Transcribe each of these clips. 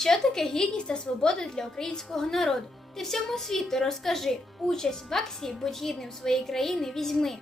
Що таке гідність та свобода для українського народу? Ти всьому світу розкажи. Участь в акції будь гідним своєї країни візьми.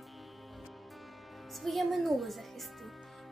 Своє минуле захисти,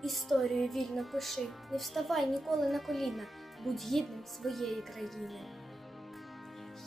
історію вільно пиши, не вставай ніколи на коліна, будь гідним своєї країни.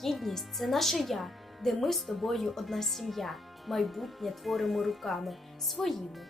Гідність це наше я, де ми з тобою одна сім'я, майбутнє творимо руками своїми.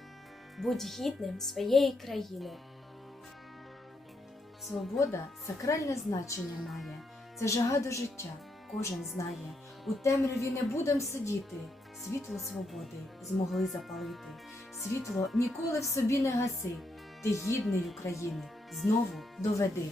Будь гідним своєї країни. Свобода сакральне значення має. Це жага до життя, кожен знає. У темряві не будем сидіти. Світло свободи змогли запалити. Світло ніколи в собі не гаси. Ти гідний України, знову доведи.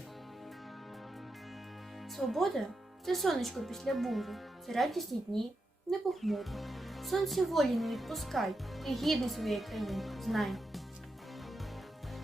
Свобода це сонечко після бурі, це радісні дні, не похмурі. Сонце волі не відпускай, ти гідний своєї країни, знай.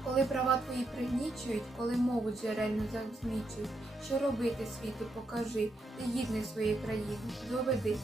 Коли права твої пригнічують, коли мову джерельну засмічують, що робити світу покажи, ти гідний своєї країни, доведи.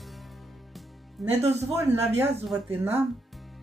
Не дозволь нав'язувати нам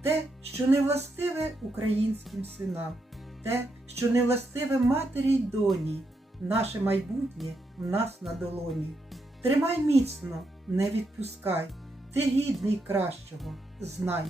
те, що не властиве українським синам, те, що не властиве матері й доні, наше майбутнє в нас на долоні. Тримай міцно, не відпускай, ти гідний кращого, знай.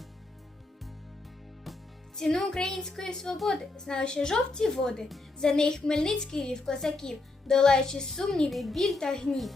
Ціну української свободи знали ще жовті води. За неї Хмельницький вів козаків, долаючи сумнівів, біль та гнів.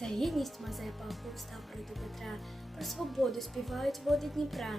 За гідність Мазепа повстав проти Петра, про свободу співають води Дніпра,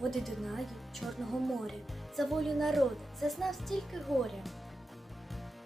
води Дунаю, Чорного моря, за волю народу зазнав стільки горя.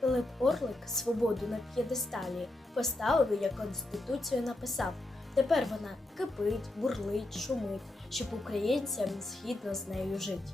Пилип Орлик свободу на п'єдесталі поставив як конституцію написав. Тепер вона кипить, бурлить, шумить, щоб українцям згідно з нею жить.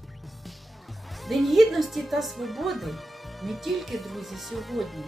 День гідності та свободи не тільки, друзі, сьогодні.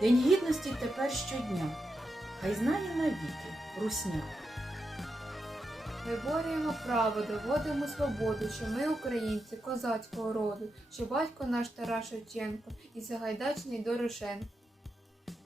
День гідності тепер щодня. Хай знає навіки русня. Виборюємо право, доводимо свободу, що ми українці козацького роду, що батько наш Тарас Шевченко і Сагайдачний Дорошенко.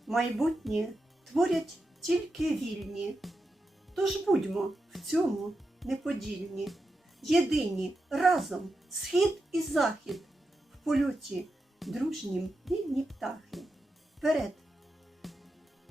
майбутнє творять тільки вільні. Тож будьмо в цьому неподільні, єдині разом схід і захід, в польоті дружнім вільні птахи. Вперед,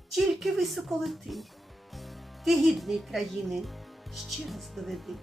тільки високо лети, ти гідний країни, ще раз доведи.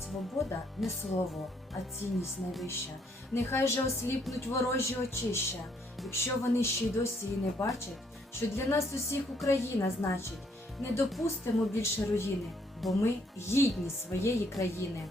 Свобода не слово, а цінність найвища. Нехай же осліпнуть ворожі очища, якщо вони ще й досі і не бачать, що для нас усіх Україна значить. Не допустимо більше руїни, бо ми гідні своєї країни.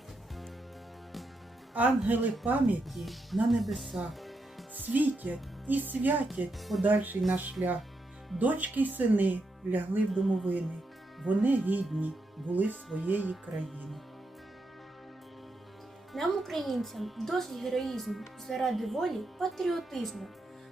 Ангели пам'яті на небесах світять і святять подальший наш шлях. Дочки й сини лягли в домовини. Вони гідні були своєї країни. Нам, українцям, досить героїзму заради волі, патріотизму.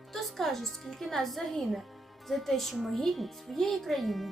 Хто скаже, скільки нас загине за те, що ми гідні своєї країни?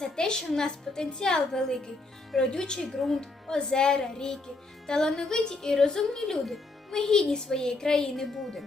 За те, що в нас потенціал великий, родючий ґрунт, озера, ріки, талановиті і розумні люди. Ми гідні своєї країни будемо.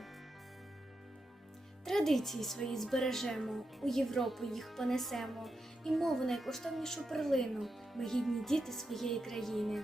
Традиції свої збережемо, у Європу їх понесемо, і мову найкоштовнішу перлину. Ми гідні діти своєї країни.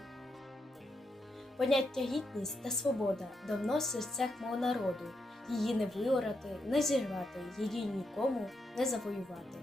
Поняття гідність та свобода давно в серцях мого народу. Її не виорати, не зірвати, її нікому не завоювати.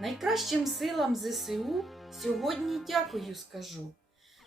Найкращим силам ЗСУ сьогодні дякую скажу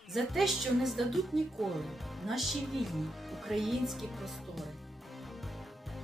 за те, що не здадуть ніколи наші вільні українські простори.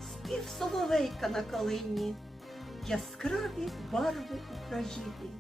Спів соловейка на калині, яскраві барви України.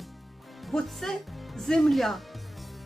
Бо це земля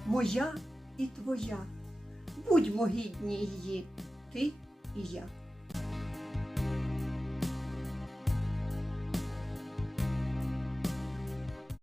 моя і твоя. Будьмо гідні її, ти і я.